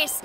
course,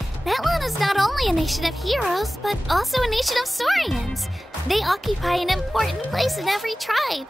is not only a nation of heroes, but also a nation of Saurians. They occupy an important place in every tribe.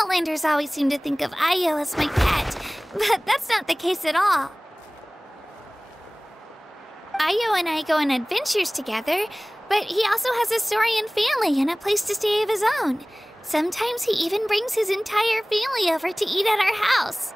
Outlanders always seem to think of Io as my pet, but that's not the case at all. Io and I go on adventures together, but he also has a Saurian family and a place to stay of his own. Sometimes he even brings his entire family over to eat at our house.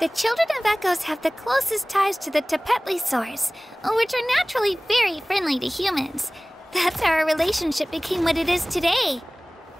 The children of Echoes have the closest ties to the Tepetlisaurs, which are naturally very friendly to humans. That's how our relationship became what it is today.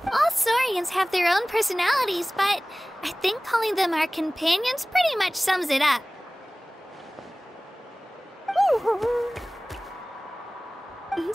All Saurians have their own personalities, but I think calling them our companions pretty much sums it up.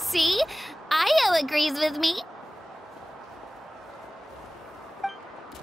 See? Io agrees with me.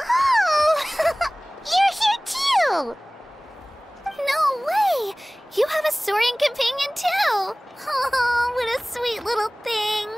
Ah. You're here too! No way! You have a Saurian companion too! Oh, what a sweet little thing!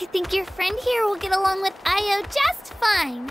I think your friend here will get along with Io just fine.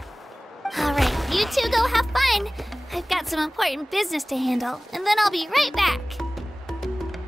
Alright, you two go have fun. I've got some important business to handle, and then I'll be right back.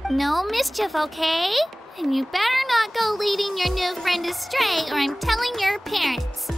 No mischief, okay? And you better not go leading your new friend astray, or I'm telling your parents.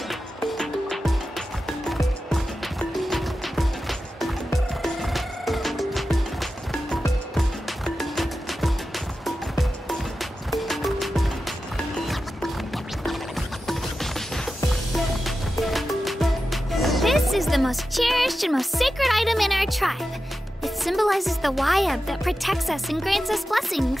The most cherished and most sacred item in our tribe. It symbolizes the Wayob that protects us and grants us blessings.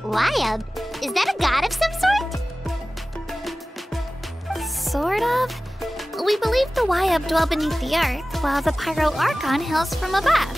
Wayob? Is that a god of some sort? Sort of. We believe the Wayob dwell beneath the earth, while the Pyro Archon hails from above.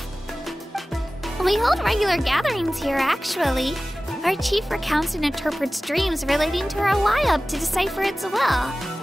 We hold regular gatherings here, actually. Our chief recounts and interprets dreams relating to our Wayob to decipher its will.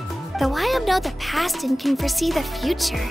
The Wayob know the past and can foresee the future.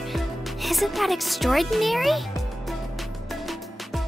Isn't that extraordinary?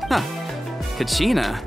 Huh. Kachina,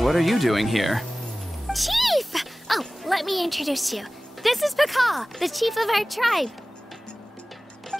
what are you doing here? Chief! Oh, let me introduce you. This is Pakal, the chief of our tribe.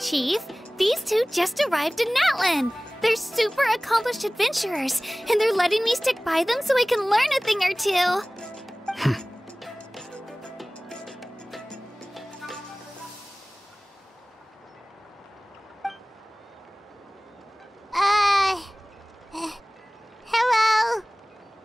Chief, these two just arrived in Natlan. They're super accomplished adventurers, and they're letting me stick by them so I can learn a thing or two. Hmm.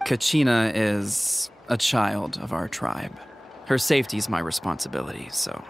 Kachina is a child of our tribe. Her safety's my responsibility, so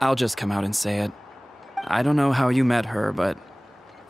I'll just come out and say it. I don't know how you met her, but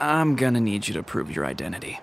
I'm gonna need you to prove your identity.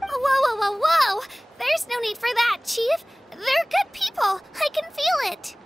Whoa, whoa, whoa, whoa! There's no need for that, Chief. They're good people. I can feel it.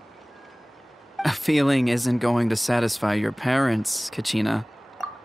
A feeling isn't going to satisfy your parents, Kachina.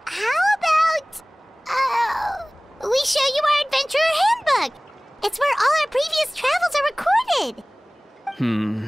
How about. Uh. We show you our adventurer handbook? It's where all our previous travels are recorded. Hmm.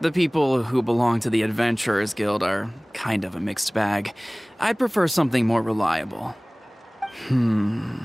The people who belong to the Adventurers Guild are kind of a mixed bag. I'd prefer something more reliable. Hmm.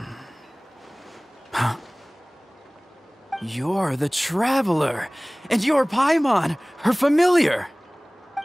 Huh. You're the Traveler, and you're Paimon, her familiar.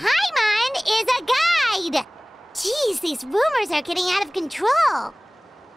Paimon is a guide! Jeez, these rumors are getting out of control.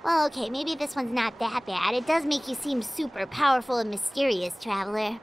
Well, okay, maybe this one's not that bad. It does make you seem super powerful and mysterious, Traveler.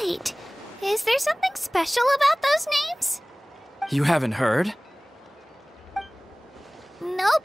Wait, Is there something special about those names? You haven't heard? Nope.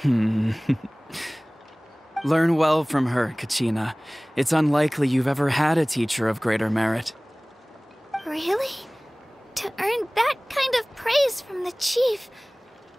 Hmm. Learn well from her, Kachina. It's unlikely you've ever had a teacher of greater merit. Really? To earn that kind of praise from the chief,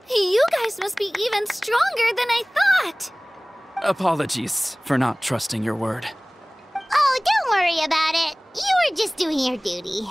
you guys must be even stronger than I thought. Apologies for not trusting your word. Oh, don't worry about it. You were just doing your duty.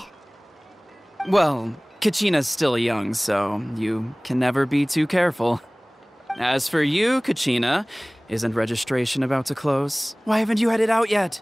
Well, Kachina's still young, so you can never be too careful. As for you, Kachina, isn't registration about to close? Why haven't you headed out yet?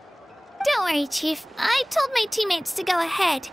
Don't worry, Chief. I told my teammates to go ahead.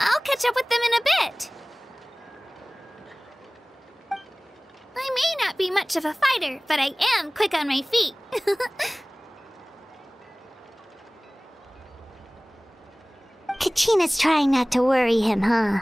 I'll catch up with them in a bit. I may not be much of a fighter, but I am quick on my feet. Kachina's trying not to worry him, huh?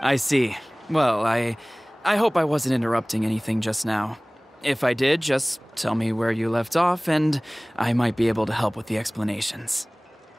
I see. Well, I. I hope I wasn't interrupting anything just now. If I did, just tell me where you left off, and I might be able to help with the explanations.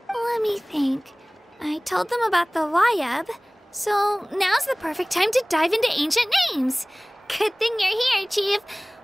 Let me think. I told them about the Wayob, so now's the perfect time to dive into ancient names. Good thing you're here, Chief.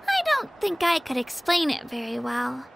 I don't think I could explain it very well.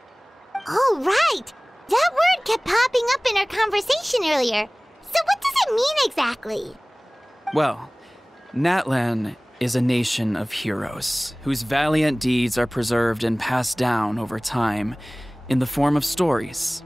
Oh, right! That word kept popping up in our conversation earlier. So, what does it mean exactly? Well, Natlan is a nation of heroes whose valiant deeds are preserved and passed down over time in the form of stories.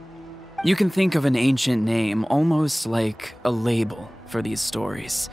You can think of an ancient name almost like a label for these stories.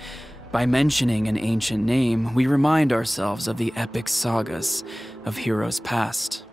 By mentioning an ancient name, we remind ourselves of the epic sagas of heroes past.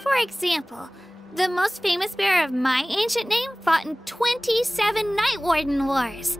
For example, the most famous bearer of my ancient name fought in 27 Night Warden Wars.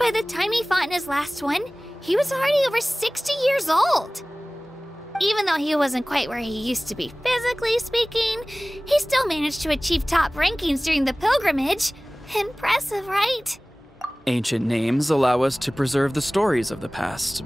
By the time he fought in his last one, he was already over 60 years old. Even though he wasn't quite where he used to be physically speaking, he still managed to achieve top rankings during the pilgrimage. Impressive, right? Ancient names allow us to preserve the stories of the past,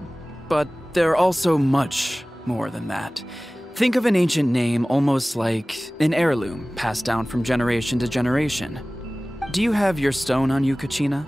but they're also much more than that. Think of an ancient name almost like an heirloom passed down from generation to generation. Do you have your stone on you, Kachina?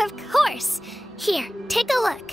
Of course. Here, take a look.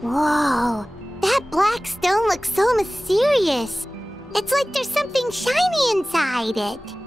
Whoa, that black stone looks so mysterious. It's like there's something shiny inside it.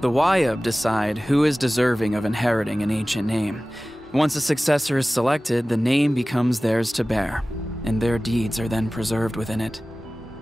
The Wayob decide who is deserving of inheriting an ancient name. Once a successor is selected, the name becomes theirs to bear, and their deeds are then preserved within it.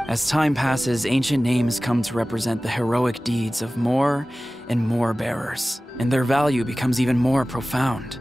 As time passes, ancient names come to represent the heroic deeds of more and more bearers, and their value becomes even more profound.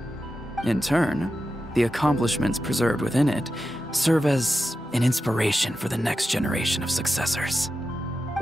In turn, the accomplishments preserved within it serve as an inspiration for the next generation of successors.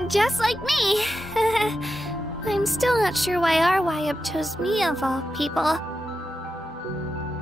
Just like me. I'm still not sure why our Wayob chose me of all people.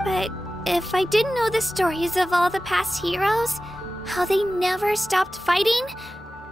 But if I didn't know the stories of all the past heroes, how they never stopped fighting,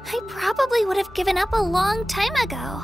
I probably would have given up a long time ago.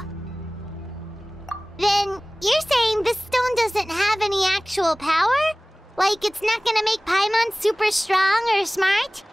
Then you're saying this stone doesn't have any actual power? Like it's not gonna make Paimon super strong or smart?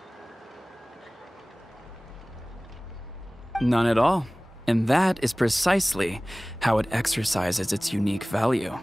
None at all. And that is precisely how it exercises its unique value.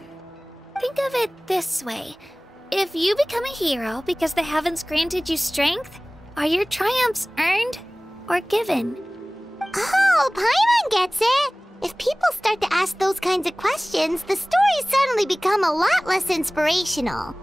Think of it this way if you become a hero because the heavens granted you strength, are your triumphs earned or given? Oh, Paimon gets it! If people start to ask those kinds of questions, the stories suddenly become a lot less inspirational.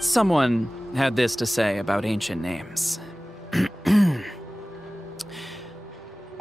Someone had this to say about ancient names.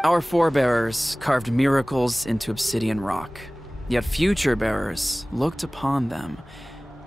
Our forebears carved miracles into obsidian rock, yet future bearers looked upon them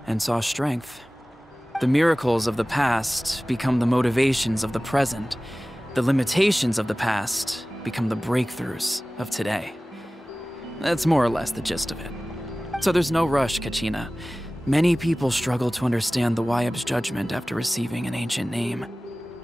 and saw strength. The miracles of the past become the motivations of the present. The limitations of the past become the breakthroughs of today. That's more or less the gist of it. So there's no rush, Kachina. Many people struggle to understand the Wayob's judgment after receiving an ancient name.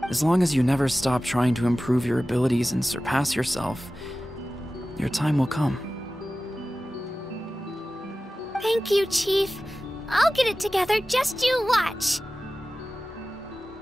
As long as you never stop trying to improve your abilities and surpass yourself, your time will come. Thank you, Chief. I'll get it together, just you watch.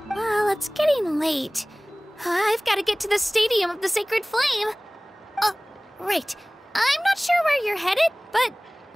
Well, it's getting late. I've got to get to the Stadium of the Sacred Flame. Oh, Right. I'm not sure where you're headed, but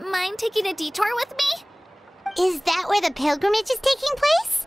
mind taking a detour with me? Is that where the pilgrimage is taking place?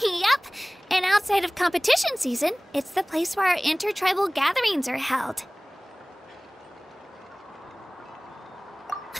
Yep. And outside of competition season, it's the place where our intertribal gatherings are held.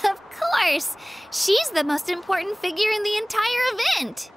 Of course! She's the most important figure in the entire event!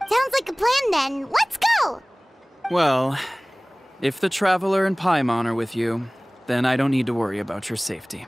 Sounds like a plan then. Let's go! Well, if the Traveler and Paimon are with you, then I don't need to worry about your safety.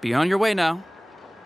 Be on your way now.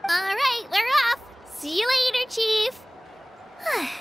Alright, we're off! See you later, Chief!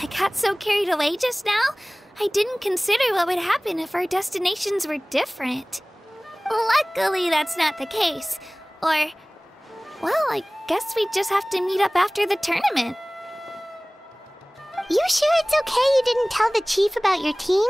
I got so carried away just now, I didn't consider what would happen if our destinations were different. Luckily, that's not the case. Or, well, I guess we just have to meet up after the tournament. You sure it's okay you didn't tell the chief about your team?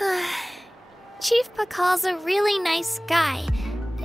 Chief Pakal's a really nice guy.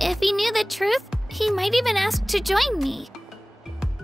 If he knew the truth, he might even ask to join me.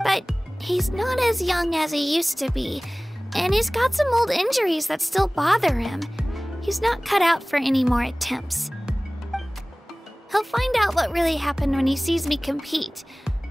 But he's not as young as he used to be, and he's got some old injuries that still bother him. He's not cut out for any more attempts. He'll find out what really happened when he sees me compete.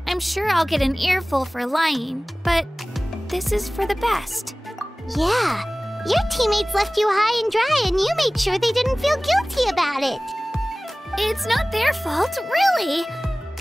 I'm sure I'll get an earful for lying, but this is for the best. Yeah. Your teammates left you high and dry and you made sure they didn't feel guilty about it. It's not their fault, really.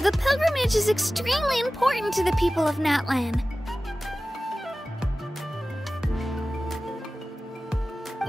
The pilgrimage is extremely important to the people of Natlan.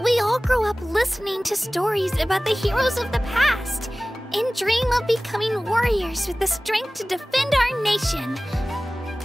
We all grow up listening to stories about the heroes of the past and dream of becoming warriors with the strength to defend our nation.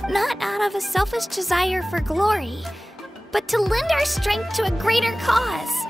Not out of a selfish desire for glory, but to lend our strength to a greater cause.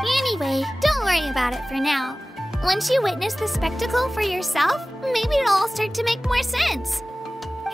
Anyway, don't worry about it for now. Once you witness the spectacle for yourself, maybe it'll all start to make more sense.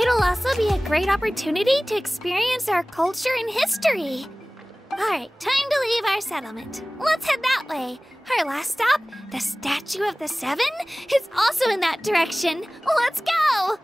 It'll also be a great opportunity to experience our culture and history. Alright, time to leave our settlement. Let's head that way. Our last stop, the Statue of the Seven, is also in that direction. Let's go!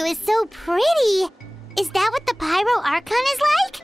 Statue is so pretty. Is that what the Pyro Archon is like?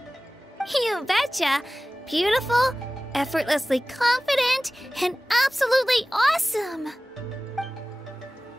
You betcha. Beautiful, effortlessly confident, and absolutely awesome.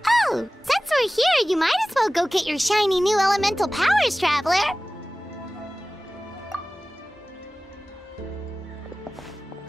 Oh, since we're here, you might as well go get your shiny new elemental powers, Traveler.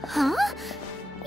Huh?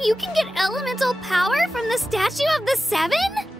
You can get elemental power from the Statue of the Seven?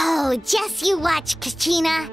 Oh, just you watch, Kachina.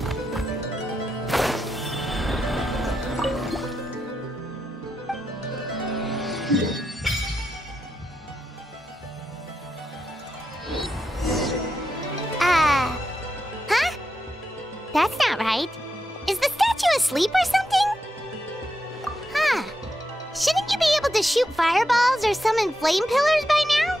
Flame pillars by now?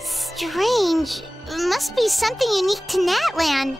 Strange. Must be something unique to Natlan.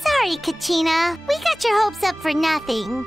Sorry, Kachina. We got your hopes up for nothing.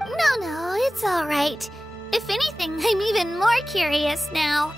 No, no, it's all right. If anything, I'm even more curious now.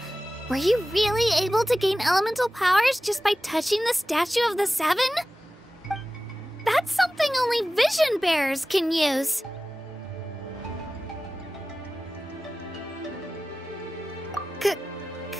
Were you really able to gain elemental powers just by touching the Statue of the Seven? That's something only vision bearers can use.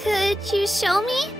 Could you show me?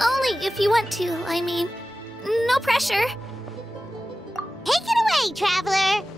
Only if you want to, I mean. No pressure. Take it away, Traveler!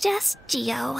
Just Geo.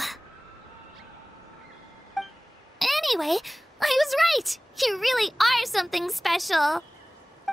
Anyway, I was right! You really are something special!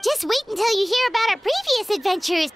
Just wait until you hear about our previous adventures.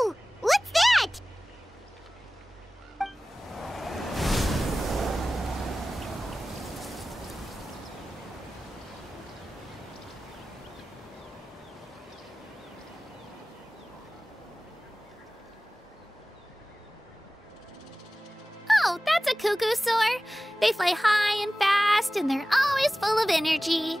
Fly high and fast, and they're always full of energy.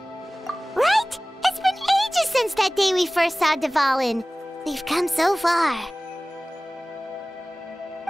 Right? It's been ages since that day we first saw Dvalin. We've come so far.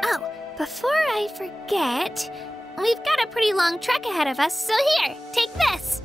Oh, before I forget, we've got a pretty long trek ahead of us, so here, take this.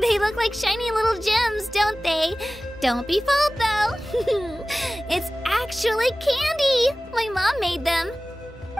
They look like shiny little gems, don't they? Don't be fooled, though. it's actually candy. My mom made them.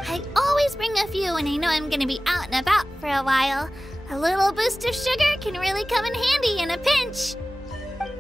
I always bring a few when I know I'm gonna be out and about for a while. A little boost of sugar can really come in handy in a pinch.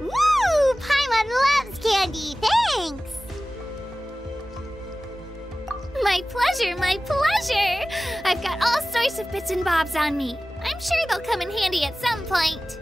Woo! Paimon loves candy. Thanks. My pleasure, my pleasure! I've got all sorts of bits and bobs on me. I'm sure they'll come in handy at some point.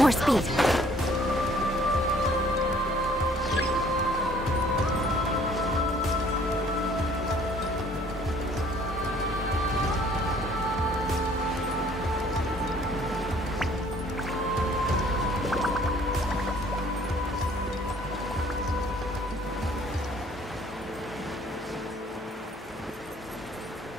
More speed.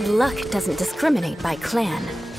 Good luck doesn't discriminate by clan.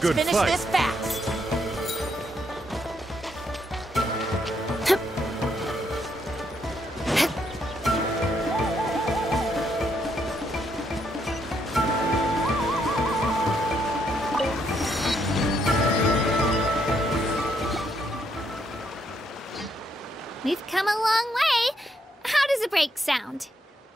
Let's finish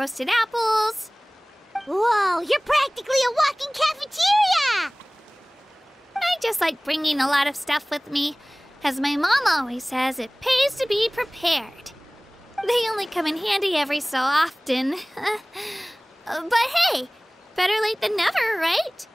roasted apples. Whoa, you're practically a walking cafeteria! I just like bringing a lot of stuff with me. As my mom always says, it pays to be prepared. They only come in handy every so often. but hey, better late than never, right?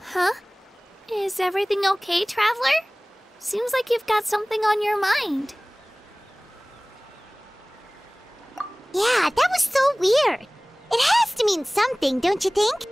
Huh? Is everything okay, Traveler? Seems like you've got something on your mind. Yeah, that was so weird. It has to mean something, don't you think?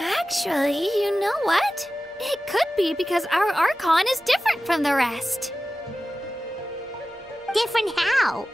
Actually, you know what? It could be because our Archon is different from the rest. Different how?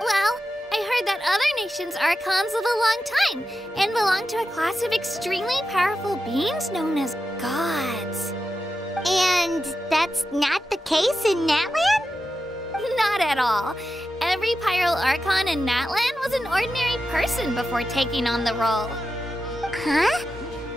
Well, I heard that other nations' Archons live a long time and belong to a class of extremely powerful beings known as gods. And that's not the case in Natlan? Not at all. Every Pyro Archon in Natlan was an ordinary person before taking on the role. Huh?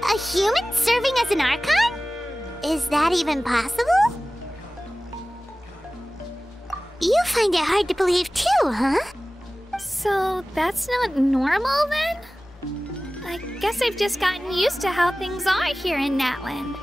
A human serving as an Archon? Is that even possible? You find it hard to believe too, huh? So that's not normal then? I guess I've just gotten used to how things are here in Natlan.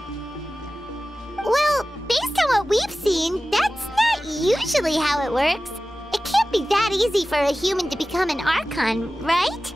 Well, based on what we've seen, that's not usually how it works. It can't be that easy for a human to become an Archon, right?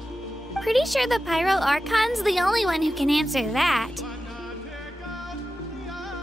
Pretty sure the Pyro Archon's the only one who can answer that.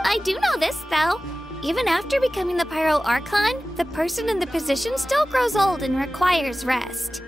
I do know this, though. Even after becoming the Pyro Archon, the person in the position still grows old and requires rest.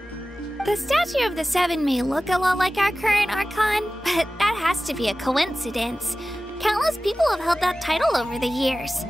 The statue of the Seven may look a lot like our current Archon, but that has to be a coincidence. Countless people have held that title over the years.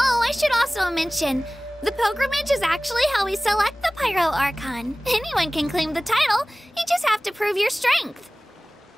Oh, I should also mention the pilgrimage is actually how we select the Pyro Archon. Anyone can claim the title, you just have to prove your strength.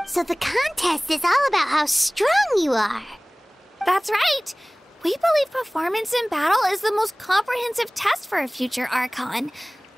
So the contest is all about how strong you are. That's right. We believe performance in battle is the most comprehensive test for a future Archon.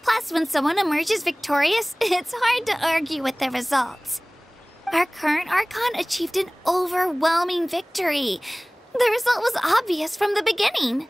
Plus, when someone emerges victorious, it's hard to argue with the results. Our current Archon achieved an overwhelming victory. The result was obvious from the beginning.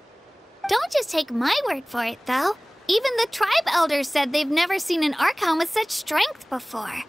Don't just take my word for it, though. Even the tribe elders said they've never seen an Archon with such strength before.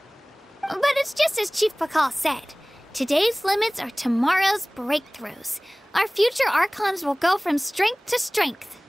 But it's just as Chief Pakal said today's limits are tomorrow's breakthroughs. Our future Archons will go from strength to strength.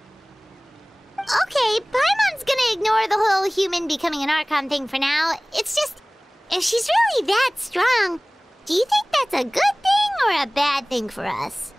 Okay, Paimon's gonna ignore the whole human becoming an Archon thing for now. It's just, if she's really that strong, do you think that's a good thing or a bad thing for us?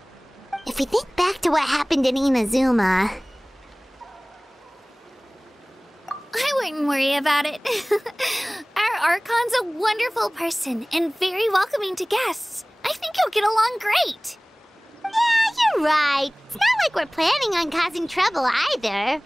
If we think back to what happened in Inazuma, I wouldn't worry about it. Our Archon's a wonderful person and very welcoming to guests. I think you'll get along great. yeah, you're right. It's not like we're planning on causing trouble either.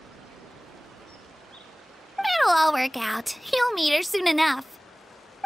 It'll all work out. You'll meet her soon enough.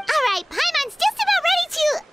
All right, Paimon's just about ready to.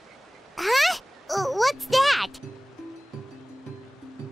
Huh? Uh, What's that?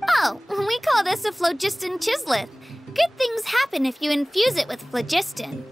Oh, we call this a phlogiston chisleth. Good things happen if you infuse it with phlogiston.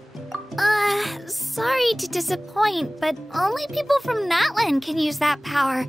Uh, sorry to disappoint, but only people from Natlan can use that power.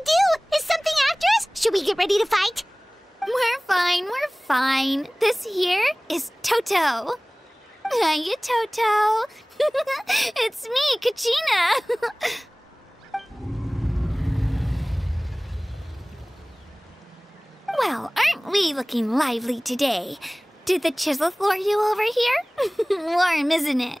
Today? Did the chisel floor you over here? Warm, isn't it?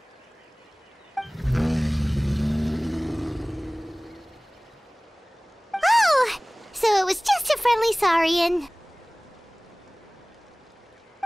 Oh, so it was just a friendly Saurian.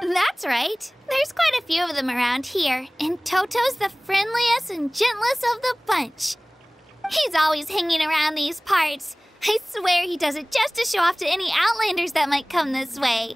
That's right. There's quite a few of them around here, and Toto's the friendliest and gentlest of the bunch. He's always hanging around these parts. I swear he does it just to show off to any outlanders that might come this way.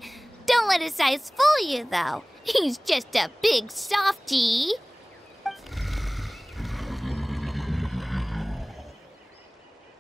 Don't let his size fool you, though. He's just a big softy.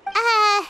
Uh,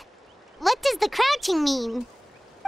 what does the crouching mean?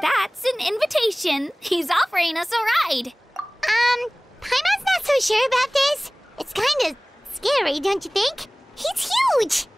That's an invitation. He's offering us a ride. Um, Paimon's not so sure about this. It's kind of scary, don't you think? He's huge!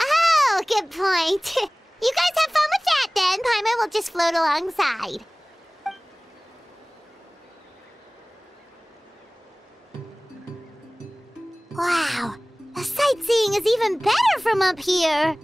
Oh, good point. you guys have fun with that then. Paimon will just float alongside. Wow, the sightseeing is even better from up here.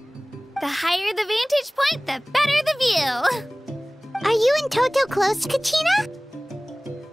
The higher the vantage point, the better the view. Are you and Toto close, Kachina?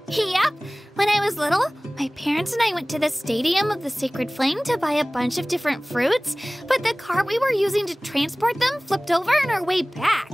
Yep. When I was little, my parents and I went to the Stadium of the Sacred Flame to buy a bunch of different fruits, but the cart we were using to transport them flipped over on our way back.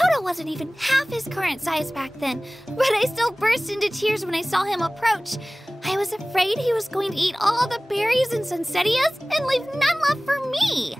Toto wasn't even half his current size back then, but I still burst into tears when I saw him approach. I was afraid he was going to eat all the berries and sunsettias and leave none left for me.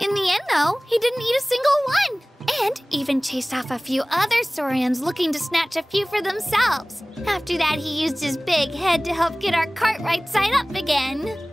In the end, though, he didn't eat a single one, and even chased off a few other Saurians looking to snatch a few for themselves. After that, he used his big head to help get our cart right side up again.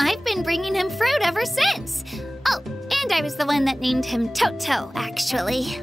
I've been bringing him fruit ever since. Oh, and I was the one that named him Toto, actually.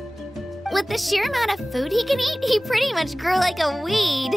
With the sheer amount of food he can eat, he pretty much grew like a weed.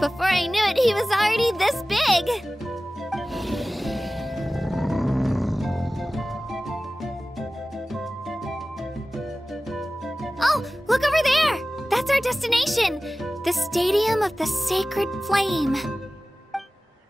Before I knew it, he was already this big. Oh, look over there! That's our destination! The Stadium of the Sacred Flame.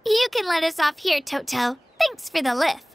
You can let us off here, Toto. Thanks for the lift.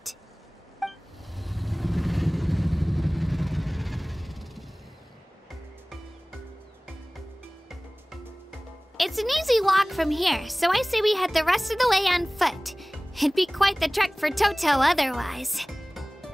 It's an easy walk from here, so I say we head the rest of the way on foot. It'd be quite the trek for Toto otherwise.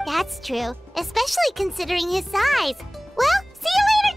That's true, especially considering his size. Well, see you later,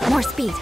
Toto! More speed.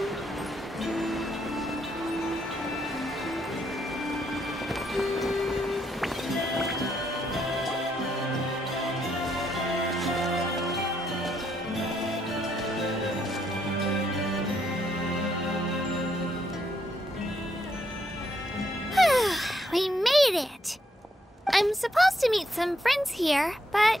I'm supposed to meet some friends here, but.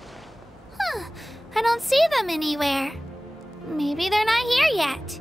Huh, I don't see them anywhere. Maybe they're not here yet.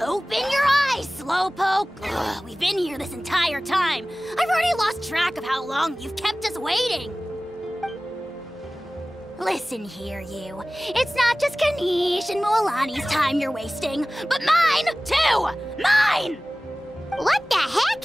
Open your eyes, Slowpoke! Ugh, we've been here this entire time. I've already lost track of how long you've kept us waiting. Listen here, you. It's not just Kinich and Mualani's time you're wasting, but mine, too! Mine! What the heck?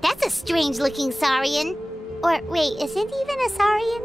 That's a strange looking Saurian. Or wait, is it even a Saurian?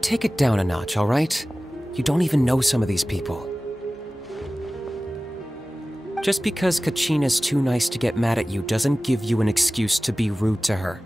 Take it down a notch, all right? You don't even know some of these people. Just because Kachina's too nice to get mad at you doesn't give you an excuse to be rude to her.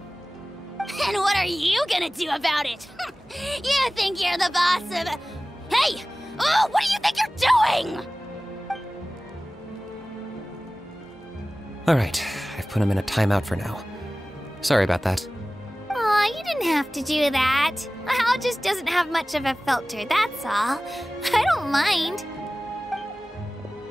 And what are you gonna do about it? you think you're the boss of. Hey! Oh, what do you think you're doing? All right, I've put him in a timeout for now. Sorry about that. Aw, you didn't have to do that. Hal just doesn't have much of a filter, that's all. I don't mind.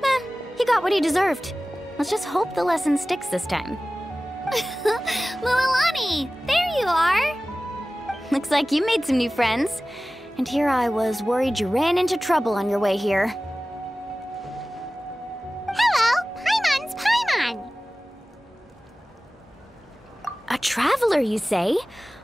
Eh, he got what he deserved. Let's just hope the lesson sticks this time. Mualani, there you are. Looks like you made some new friends. And here I was worried you ran into trouble on your way here. Hello, traveler, you say?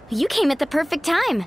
You came at the perfect time.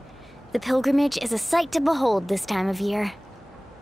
The pilgrimage is a sight to behold this time of year.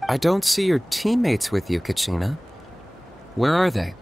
I don't see your teammates with you, Kachina. Where are they?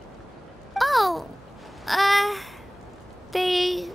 Oh, uh, they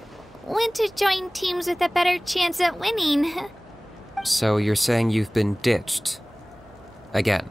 went to join teams with a better chance at winning. So you're saying you've been ditched? Again.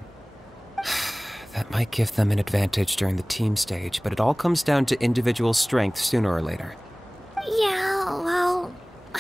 That might give them an advantage during the team stage, but it all comes down to individual strength sooner or later.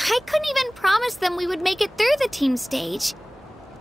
I couldn't even promise them we would make it through the team stage.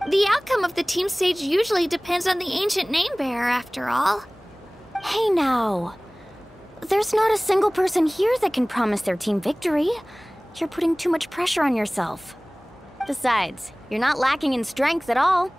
The outcome of the team stage usually depends on the ancient name bearer, after all. Hey now. There's not a single person here that can promise their team victory. You're putting too much pressure on yourself. Besides, you're not lacking in strength at all.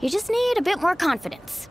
You just need a bit more confidence.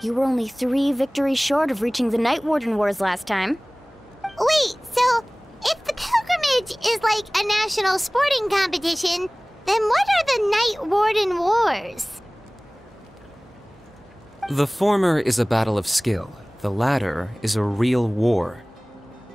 You were only three victories short of reaching the Night Warden Wars last time. Wait, so if the pilgrimage is like a national sporting competition, then what are the Night Warden Wars? The former is a battle of skill, the latter is a real war.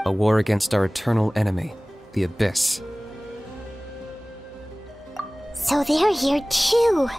A war against our eternal enemy, the Abyss. So they're here too.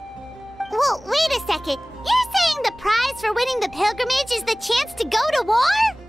Well, wait a second. You're saying the prize for winning the pilgrimage is the chance to go to war?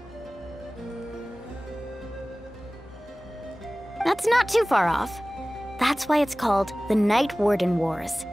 That's not too far off. That's why it's called the Night Warden Wars.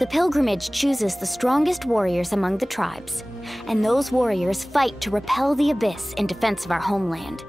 The pilgrimage chooses the strongest warriors among the tribes, and those warriors fight to repel the abyss in defense of our homeland.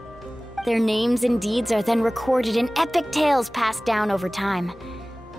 Their names and deeds are then recorded in epic tales passed down over time.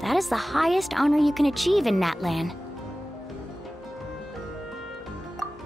That is the highest honor you can achieve in Natlan.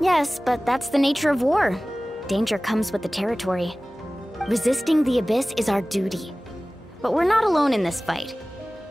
Yes, but that's the nature of war. Danger comes with the territory. Resisting the abyss is our duty. But we're not alone in this fight.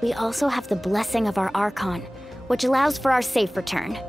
We also have the blessing of our Archon, which allows for our safe return.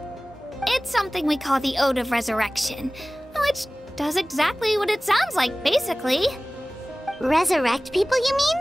It's something we call the Ode of Resurrection, which does exactly what it sounds like, basically. Resurrect people, you mean?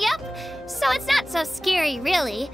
Yep, so it's not so scary, really.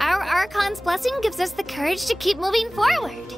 Our Archon's blessing gives us the courage to keep moving forward.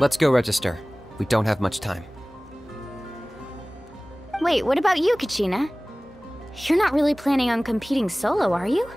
Let's go register. We don't have much time. Wait, what about you, Kachina? You're not really planning on competing solo, are you?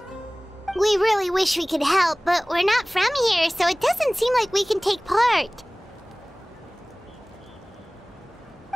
We really wish we could help, but we're not from here, so it doesn't seem like we can take part.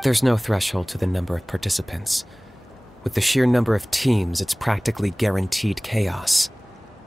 There's no threshold to the number of participants. With the sheer number of teams, it's practically guaranteed chaos.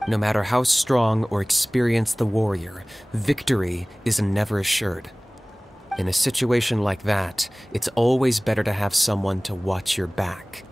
No matter how strong or experienced the warrior, victory is never assured. In a situation like that, it's always better to have someone to watch your back.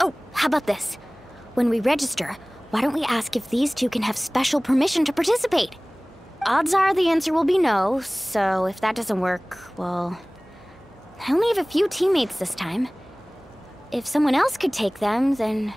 Oh, how about this? When we register, why don't we ask if these two can have special permission to participate? Odds are the answer will be no, so if that doesn't work, well. I only have a few teammates this time. If someone else could take them, then.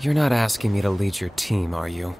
You're not asking me to lead your team, are you?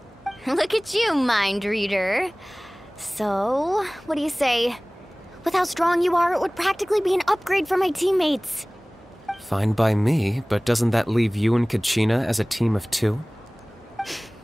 Look at you, mind reader. So, what do you say? With how strong you are, it would practically be an upgrade for my teammates. Fine by me, but doesn't that leave you and Kachina as a team of two?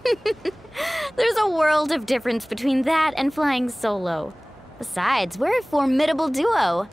There's a world of difference between that and flying solo. Besides, we're a formidable duo.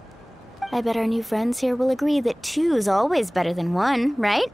I bet our new friends here will agree that two's always better than one, right?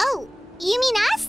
Oh, you mean us?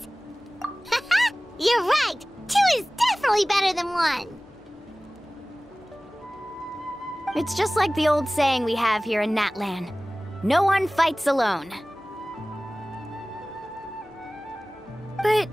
You're right. Two is definitely better than one. It's just like the old saying we have here in Natlan no one fights alone. But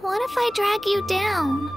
what if I drag you down?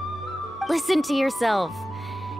Listen to yourself.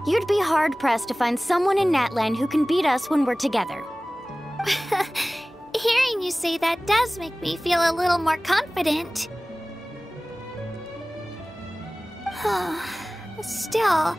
You'd be hard pressed to find someone in Natlan who can beat us when we're together. Hearing you say that does make me feel a little more confident. Still,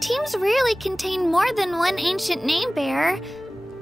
teams rarely contain more than one ancient name bearer.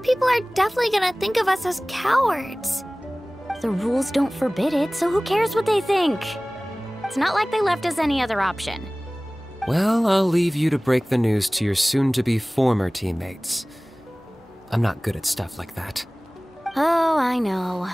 People are definitely gonna think of us as cowards. The rules don't forbid it, so who cares what they think? It's not like they left us any other option. Well, I'll leave you to break the news to your soon to be former teammates. I'm not good at stuff like that. Oh, I know.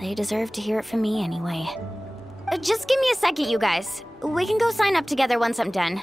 They deserve to hear it from me anyway. Uh, Just give me a second, you guys. We can go sign up together once I'm done.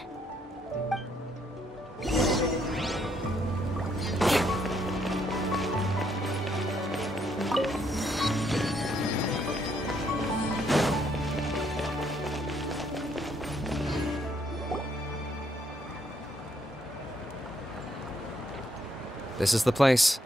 This is the place.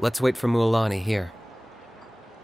Let's wait for Mualani here.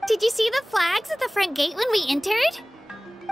Did you see the flags at the front gate when we entered?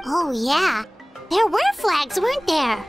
Oh, yeah. There were flags, weren't there?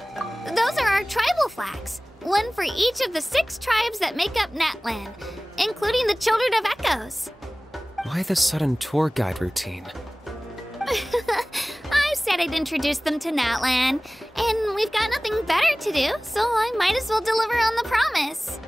Those are our tribal flags. One for each of the six tribes that make up Natlan, including the Children of Echoes. Why the sudden tour guide routine? I said I'd introduce them to Natlan, and we've got nothing better to do, so I might as well deliver on the promise.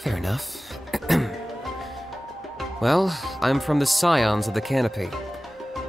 Fair enough. well, I'm from the Scions of the Canopy.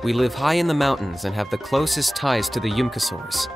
We live high in the mountains and have the closest ties to the Yumkasaurs.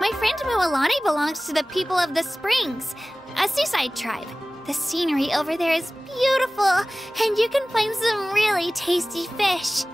My friend Mualani belongs to the people of the Springs, a seaside tribe. The scenery over there is beautiful, and you can find some really tasty fish.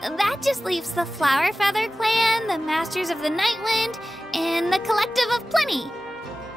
That just leaves the Flower Feather Clan, the Masters of the Nightwind, and the Collective of Plenty.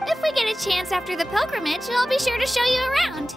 If we get a chance after the pilgrimage, I'll be sure to show you around.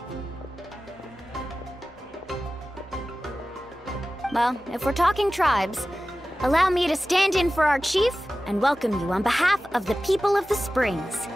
Well, if we're talking tribes, allow me to stand in for our chief and welcome you on behalf of the people of the Springs.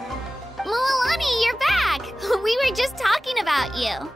Mualani, you're back! We were just talking about you.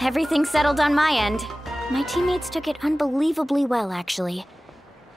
Everything settled on my end. My teammates took it unbelievably well, actually.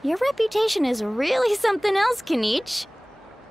Your reputation is really something else, Kinich.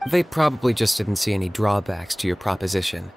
They probably just didn't see any drawbacks to your proposition.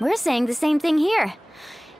We're saying the same thing here.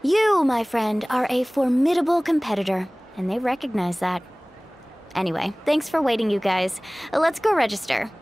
You, my friend, are a formidable competitor, and they recognize that. Anyway, thanks for waiting, you guys. Let's go register.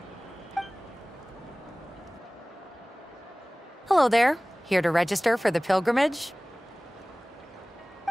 Hello there. Here to register for the pilgrimage?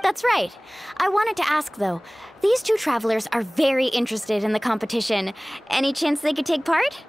That's right. I wanted to ask, though. These two travelers are very interested in the competition. Any chance they could take part?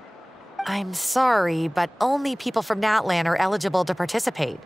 I'm sorry, but only people from Natlan are eligible to participate.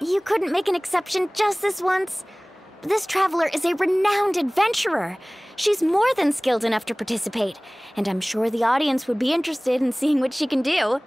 You couldn't make an exception just this once? This traveler is a renowned adventurer. She's more than skilled enough to participate, and I'm sure the audience would be interested in seeing what she can do.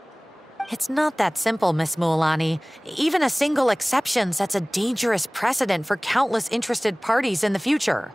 It's not that simple, Miss Mualani. Even a single exception sets a dangerous precedent for countless interested parties in the future.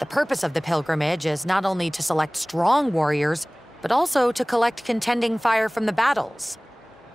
The purpose of the pilgrimage is not only to select strong warriors, but also to collect contending fire from the battles.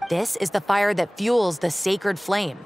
This is the fire that fuels the sacred flame.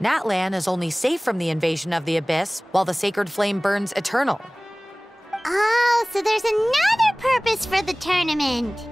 Natlan is only safe from the invasion of the abyss, while the sacred flame burns eternal. Oh, so there's another purpose for the tournament.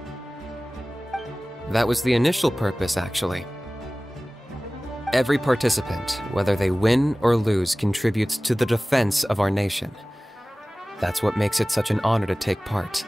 That was the initial purpose, actually. Every participant, whether they win or lose, contributes to the defense of our nation. That's what makes it such an honor to take part.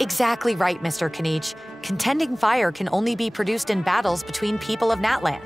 Exactly right, Mr. Kinich. Contending fire can only be produced in battles between people of Natlan.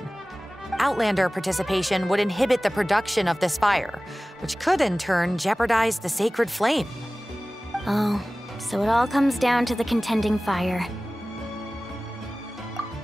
Outlander participation would inhibit the production of this fire, which could in turn jeopardize the sacred flame. Oh, so it all comes down to the contending fire.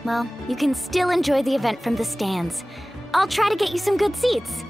well, you can still enjoy the event from the stands. I'll try to get you some good seats.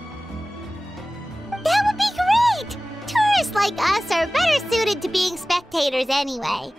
That would be great! Tourists like us are better suited to being spectators anyway.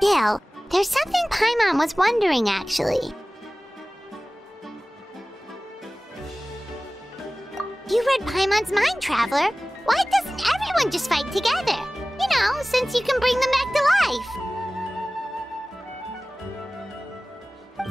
Bill, there's something Paimon was wondering actually. You read Paimon's mind, Traveler. Why doesn't everyone just fight together? You know, since you can bring them back to life.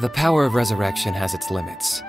The power of resurrection has its limits.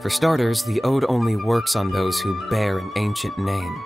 For starters, the Ode only works on those who bear an ancient name.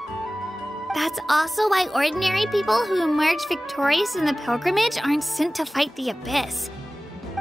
That's also why ordinary people who emerge victorious in the pilgrimage aren't sent to fight the Abyss.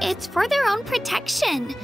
It's for their own protection.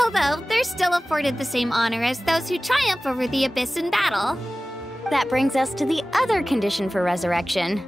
Although they're still afforded the same honor as those who triumph over the Abyss in battle. That brings us to the other condition for resurrection.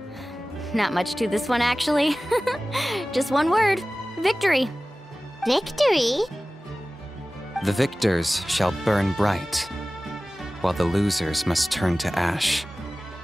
Not much to this one, actually. Just one word victory. Victory? The victors shall burn bright, while the losers must turn to ash.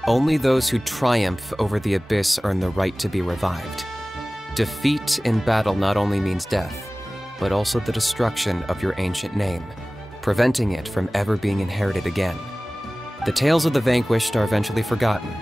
Only those who triumph over the abyss earn the right to be revived. Defeat in battle not only means death, but also the destruction of your ancient name, preventing it from ever being inherited again. The tales of the vanquished are eventually forgotten,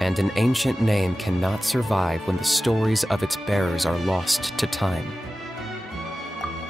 and an ancient name cannot survive when the stories of its bearers are lost to time.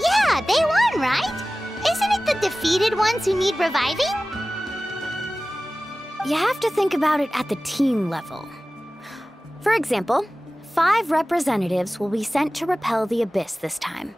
Yeah, they won, right? Isn't it the defeated ones who need reviving? You have to think about it at the team level. For example, five representatives will be sent to repel the Abyss this time.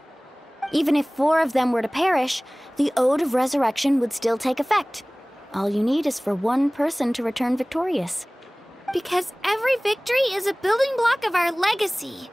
Even if four of them were to perish, the Ode of Resurrection would still take effect. All you need is for one person to return victorious. Because every victory is a building block of our legacy.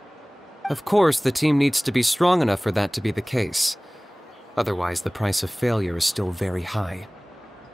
Of course, the team needs to be strong enough for that to be the case. Otherwise, the price of failure is still very high.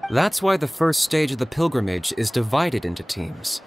That's why the first stage of the pilgrimage is divided into teams,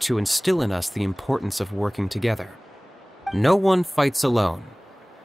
to instill in us the importance of working together. No one fights alone.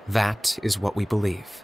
That is what we believe.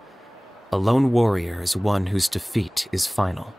A lone warrior is one whose defeat is final.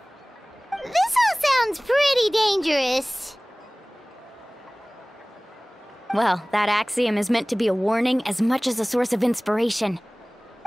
This all sounds pretty dangerous. Well, that axiom is meant to be a warning as much as a source of inspiration.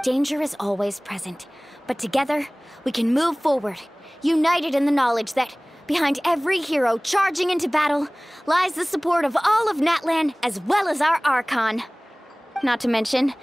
Danger is always present, but together we can move forward, united in the knowledge that behind every hero charging into battle lies the support of all of Natlan as well as our Archon. Not to mention,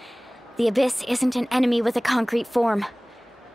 the Abyss isn't an enemy with a concrete form.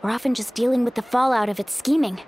We're often just dealing with the fallout of its scheming.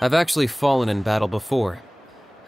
I've actually fallen in battle before.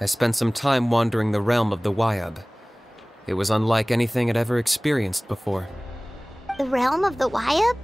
I spent some time wandering the realm of the Wayob. It was unlike anything I'd ever experienced before. The realm of the Wayob?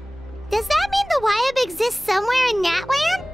Does that mean the Wayob exists somewhere in Natlan?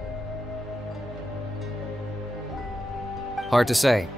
Hard to say.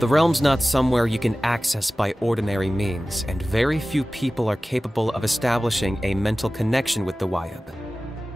The realm's not somewhere you can access by ordinary means, and very few people are capable of establishing a mental connection with the Wayob.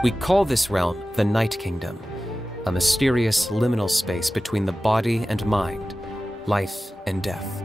We call this realm the Night Kingdom, a mysterious liminal space between the body and mind, life and death.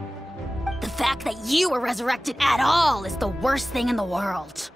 The fact that you were resurrected at all is the worst thing in the world.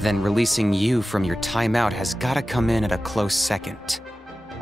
Then releasing you from your timeout has gotta come in at a close second.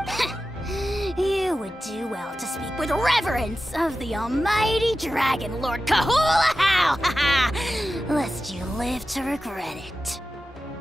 Do well to speak with reverence of the almighty dragon lord K'uhul Ajaw, lest you live to regret it.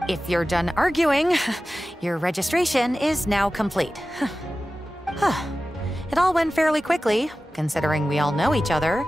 If you're done arguing, your registration is now complete. it all went fairly quickly, considering we all know each other.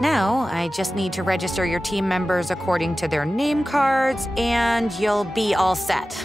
Now, I just need to register your team members according to their name cards, and you'll be all set.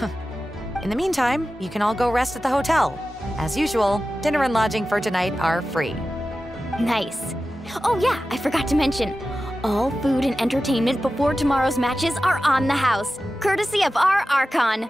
In the meantime, you can all go rest at the hotel. As usual, dinner and lodging for tonight are free. Nice. Oh, yeah, I forgot to mention. All food and entertainment before tomorrow's matches are on the house, courtesy of our Archon.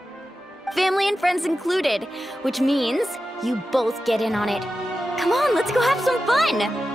Family and friends included, which means you both get in on it. Come on, let's go have some fun!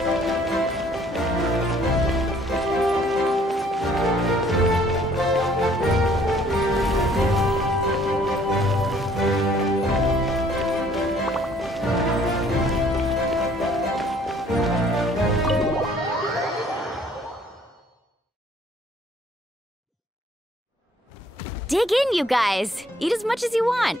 Dig in, you guys. Eat as much as you want.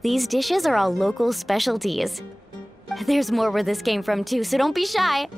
These dishes are all local specialties. There's more where this came from, too, so don't be shy.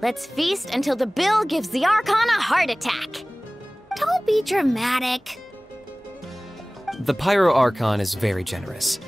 Let's feast until the bill gives the Archon a heart attack. Don't be dramatic. The Pyro Archon is very generous,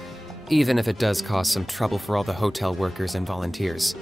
even if it does cause some trouble for all the hotel workers and volunteers.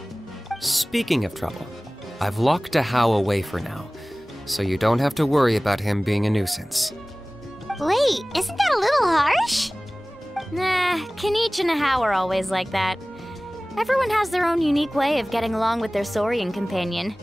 Speaking of trouble, I've locked Ajaw away for now, so you don't have to worry about him being a nuisance. Wait, isn't that a little harsh? Nah, Kinich and Ajaw are always like that. Everyone has their own unique way of getting along with their Saurian companion.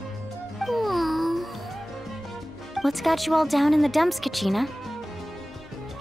What's got you all down in the dumps, Kachina?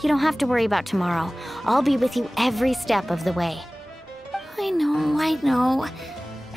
You don't have to worry about tomorrow. I'll be with you every step of the way. I know, I know.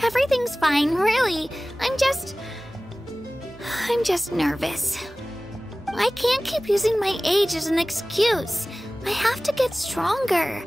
Everything's fine, really. I'm just. I'm just nervous. I can't keep using my age as an excuse. I have to get stronger.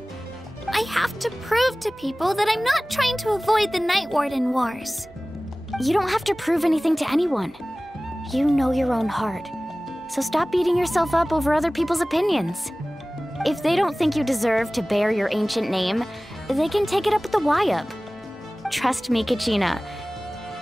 I have to prove to people that I'm not trying to avoid the Night Warden Wars. You don't have to prove anything to anyone. You know your own heart. So stop beating yourself up over other people's opinions. If they don't think you deserve to bear your ancient name, they can take it up with the Wayob. Trust me, Kachina.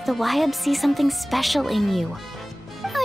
The Wayob see something special in you.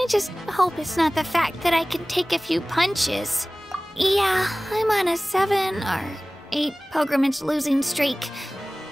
I just hope it's not the fact that I can take a few punches. Yeah, I'm on a seven or eight pilgrimage losing streak.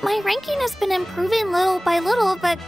My ranking has been improving little by little, but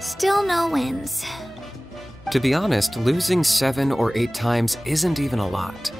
still no wins. To be honest, losing seven or eight times isn't even a lot.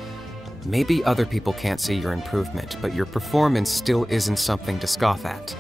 Maybe other people can't see your improvement, but your performance still isn't something to scoff at.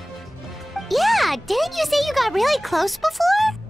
Yeah, didn't you say you got really close before?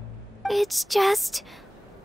It's just.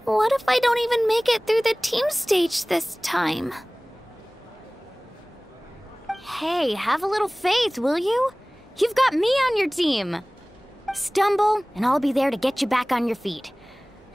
What if I don't even make it through the team stage this time? Hey, have a little faith, will you? You've got me on your team. Stumble, and I'll be there to get you back on your feet.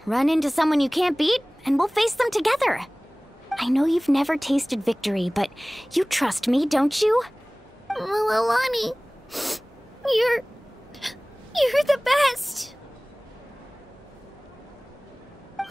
Run into someone you can't beat, and we'll face them together. I know you've never tasted victory, but you trust me, don't you? Alani, you're. You're the best.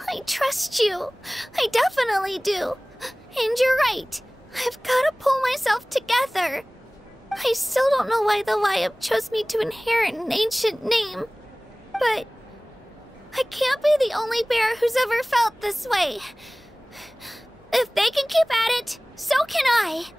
I trust you. I definitely do. And you're right. I've got to pull myself together. I still don't know why the Wayob chose me to inherit an ancient name. But I can't be the only bear who's ever felt this way. If they can keep at it, so can I.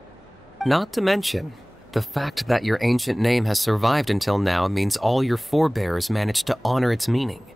Not to mention, the fact that your ancient name has survived until now means all your forebears managed to honor its meaning.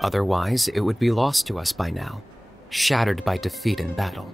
Otherwise, it would be lost to us by now, shattered by defeat in battle.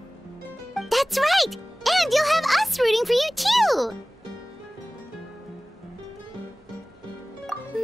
That's right! And you'll have us rooting for you too!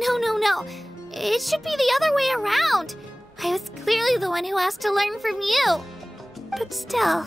No, no, no. It should be the other way around. I was clearly the one who asked to learn from you. But still.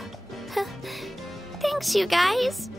Thanks, you guys.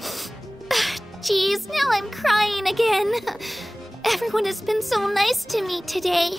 Jeez, now I'm crying again. Everyone has been so nice to me today.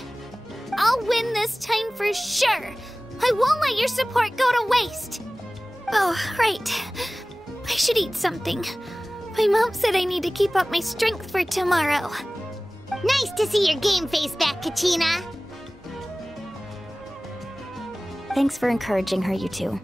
I'll win this time for sure. I won't let your support go to waste. Oh, right. I should eat something. My mom said I need to keep up my strength for tomorrow. Nice to see your game face back, Kachina. Thanks for encouraging her, you two.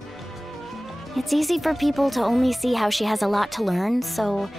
It's easy for people to only see how she has a lot to learn, so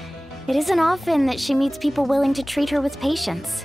it isn't often that she meets people willing to treat her with patience.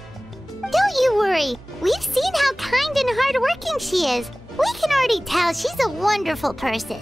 Don't you worry. We've seen how kind and hardworking she is. We can already tell she's a wonderful person.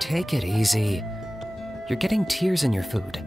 Take it easy. You're getting tears in your food.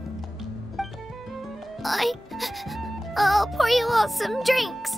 I. I'll pour you all some drinks.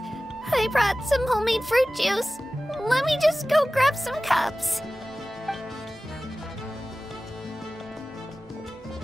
I brought some homemade fruit juice. Let me just go grab some cups.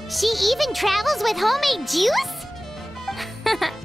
She even travels with homemade juice?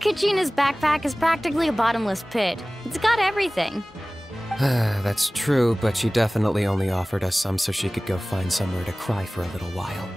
Kachina's backpack is practically a bottomless pit. It's got everything. That's true, but she definitely only offered us some so she could go find somewhere to cry for a little while.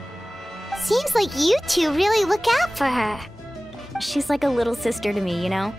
Seems like you two really look out for her. She's like a little sister to me, you know?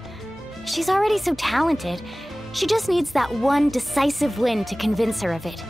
She's already so talented. She just needs that one decisive win to convince her of it.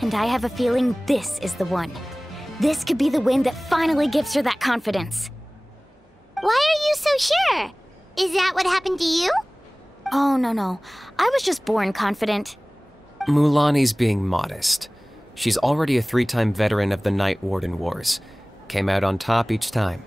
And I have a feeling this is the one. This could be the win that finally gives her that confidence. Why are you so sure? Is that what happened to you? Oh, no, no. I was just born confident. Mualani's being modest. She's already a three time veteran of the Night Warden Wars, came out on top each time,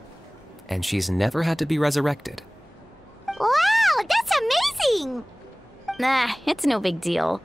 and she's never had to be resurrected. Wow, that's amazing! Nah, it's no big deal.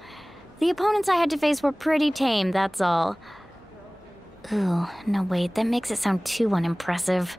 The opponents I had to face were pretty tame, that's all. Ooh, no wait, that makes it sound too unimpressive.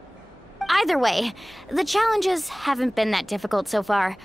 Either way, the challenges haven't been that difficult so far.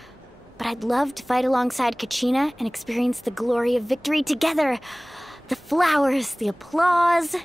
But I'd love to fight alongside Kachina and experience the glory of victory together. The flowers, the applause.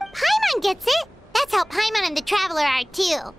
Paimon gets it! That's how Paimon and the Traveler are too.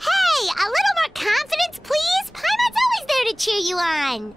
Hey, a little more confidence, please! Paimon's always there to cheer you on!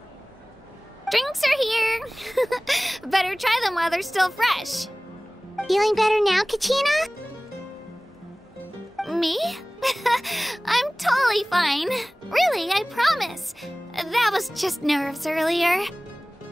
Drinks are here. Better try them while they're still fresh. Feeling better now, Kachina? Me? I'm totally fine. Really, I promise. That was just nerves earlier.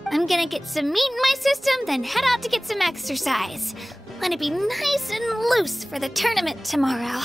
I'm gonna get some meat in my system, then head out to get some exercise. Wanna be nice and loose for the tournament tomorrow.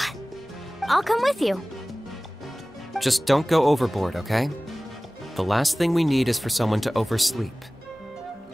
I'll come with you. Just don't go overboard, okay? The last thing we need is for someone to oversleep.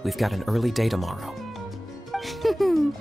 We've got an early day tomorrow.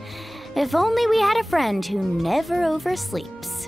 If only we had a friend who never oversleeps.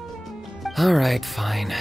All right, fine.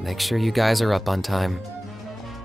Make sure you guys are up on time.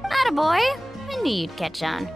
Attaboy! I knew you'd catch on.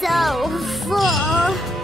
So full.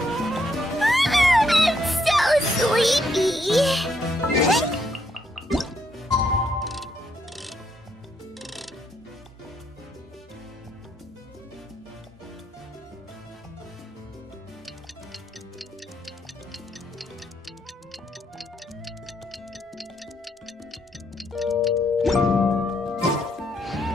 I'm so sleepy.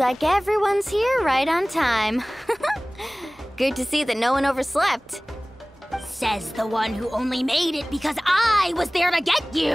like everyone's here right on time. Good to see that no one overslept. Says the one who only made it because I was there to get you!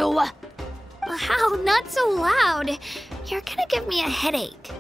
Wow, not so loud. You're gonna give me a headache.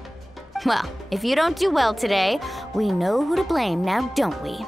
Well, if you don't do well today, we know who to blame now, don't we?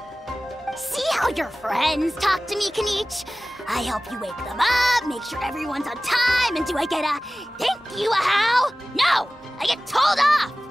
See how your friends talk to me, Kinich? I help you wake them up, make sure everyone's on time, and do I get a thank you, a how? No! I get told off!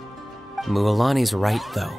Mualani's right, though.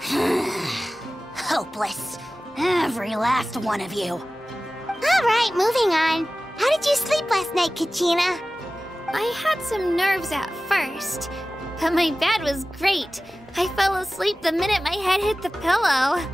Hopeless. Every last one of you. All right, moving on. How did you sleep last night, Kachina? I had some nerves at first, but my bed was great. I fell asleep the minute my head hit the pillow.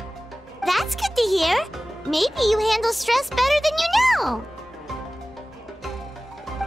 That's good to hear. Maybe you handle stress better than you know.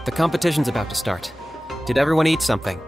The competition's about to start. Did everyone eat something?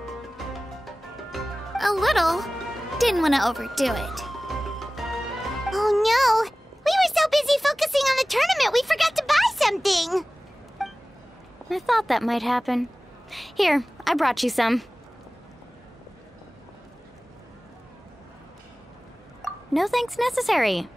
A little. Didn't want to overdo it. Oh no! We were so busy focusing on the tournament we forgot to buy something! I thought that might happen. Here, I brought you some. No thanks necessary.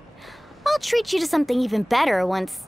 I'll treat you to something even better once.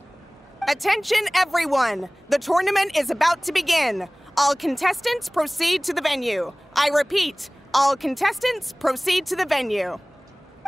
Attention, everyone! The tournament is about to begin. All contestants proceed to the venue. I repeat, all contestants proceed to the venue.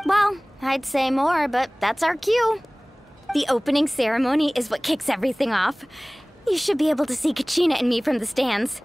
Well, I'd say more, but that's our cue. The opening ceremony is what kicks everything off. You should be able to see Kachina and me from the stands.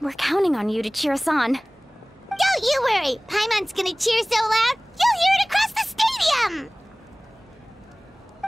We're counting on you to cheer us on. Don't you worry! Paimon's gonna cheer so loud, you'll hear it across the stadium!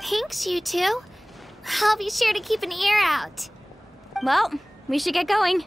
Thanks, you two. I'll be sure to keep an ear out. Well, we should get going.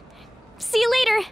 See you later.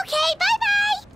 Okay, bye-bye!